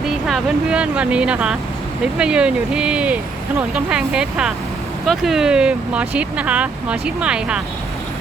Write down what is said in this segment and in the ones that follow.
วัสดีค่ะเพื่อนๆวันนี้นะคะลิศมายืนอยู่ที่ถนนกำแพงเพชรค่ะ ก็คือหมอชิดนะคะ หมอชิดใหม่ค่ะ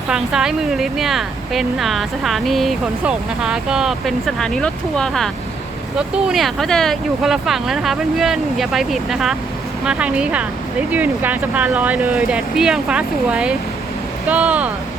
ฝั่งซ้ายมือลิศเนี่ยเป็นสถานีขนส่งนะคะ ก็เป็นสถานีรถทัวร์ค่ะรถตู้เนี่ยเขาจะอยู่คนละฝั่งแล้วนะคะเพื่อนๆอย่าไปผิดนะคะ มาทางนี้ค่ะลิศยืนอยู่กลางสะพานลอยเลย แดดเปรี้ยงฟ้าสวย ก็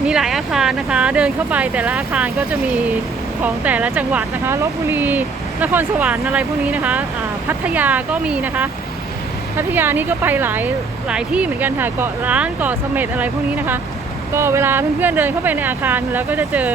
มีหลายอาคารนะคะ เดินเข้าไปแต่ละอาคารก็จะมี ของแต่ละจังหวัดนะคะลบบุรีนครสวรรค์อะไรพวกนี้นะคะอ่าพัทยาก็มีนะคะ พัทยานี่ก็ไปหลายหลายที่เหมือนกันค่ะเกาะล้านเกาะเสม็ดอะไรพวกนี้นะคะ ก็เวลาเพื่อนๆเดินเข้าไปในอาคารแล้วก็จะเจอ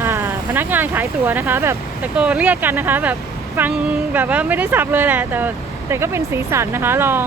อาพนักงานขายตั๋วนะคะ แบบตะโกนเรียกกันนะคะ แบบฟังแบบว่าไม่ได้สับเลยแหละ แต่แต่ก็เป็นสีสันนะคะ ลอง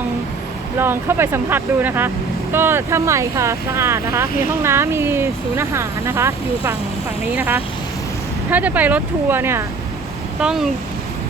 ลองเข้าไปสัมผัสดูนะคะ ก็ทำใหม่ค่ะสะอาดนะคะ มีห้องน้ำมีศูนย์อาหารนะคะ อยู่ฝั่งฝั่งนี้นะคะ ถ้าจะไปรถทัวร์เนี่ย ต้อง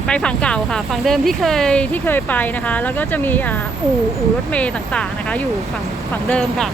ไปฝั่งเก่าค่ะ ฝั่งเดิมที่เคยที่เคยไปนะคะ แล้วก็จะมีอ่าอู่อู่รถเมย์ต่างๆนะคะ อยู่ฝั่งฝั่งเดิมค่ะ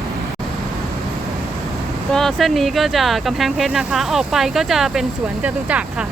ก็เส้นนี้ก็จะกำแพงเพชรนะคะ ออกไปก็จะเป็นสวนจตุจักรค่ะ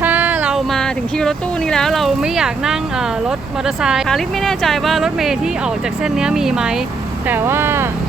ถ้าเรามาถึงที่รถตู้นี้แล้วเราไม่อยากนั่งรถมอเตอร์ไซค์คลิศไม่แน่ใจว่ารถเมย์ที่ออกจากเส้นนี้มีไหมแต่ว่า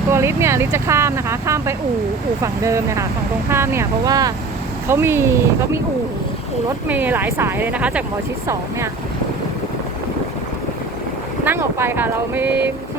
ตัวลิศเนี่ยลิศจะข้ามนะคะ ข้ามไปอู่อู่ฝั่งเดิมเนี่ยค่ะฝั่งตรงข้ามเนี่ยเพราะว่า เขามีเขามีอู่อู่รถเมย์หลายสายเลยนะคะ จากหมอชิดสองเนี่ย นั่งออกไปค่ะ เราไม่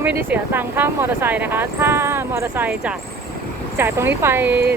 ไม่ได้เสียตังค่ามอเตอร์ไซค์นะคะ ถ้ามอเตอร์ไซค์จากจากตรงนี้ไป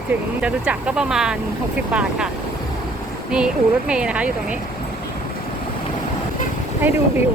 ถึงจตุจักรก็ประมาณ 60 บาทค่ะ นี่อู่รถเมย์นะคะ อยู่ตรงนี้ ให้ดูวิว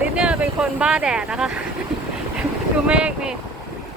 ลิศเนี่ยเป็นคนบ้าแดดนะคะ ดูเมฆนี่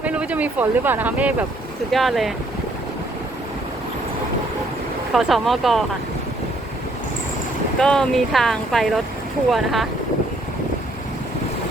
ไม่รู้จะมีฝนหรือเปล่านะคะ เมฆแบบสุดยอดเลย ขอสอมกค่ะ ก็มีทางไปรถทัวร์นะคะ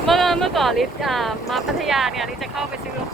เมื่อเมื่อก่อนลิศอ่ามาพัทยาเนี่ยลิศจะเข้าไปซื้อรถ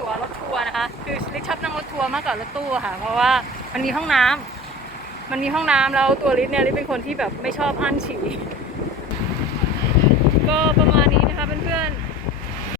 ตั๋วรถทัวร์นะคะ คือลิศชอบนั่งรถทัวร์มากกว่ารถตู้ค่ะ เพราะว่ามันมีห้องน้ำมันมีห้องน้ำแล้วตัวลิศเนี่ยลิศเป็นคนที่แบบไม่ชอบอั้นฉี่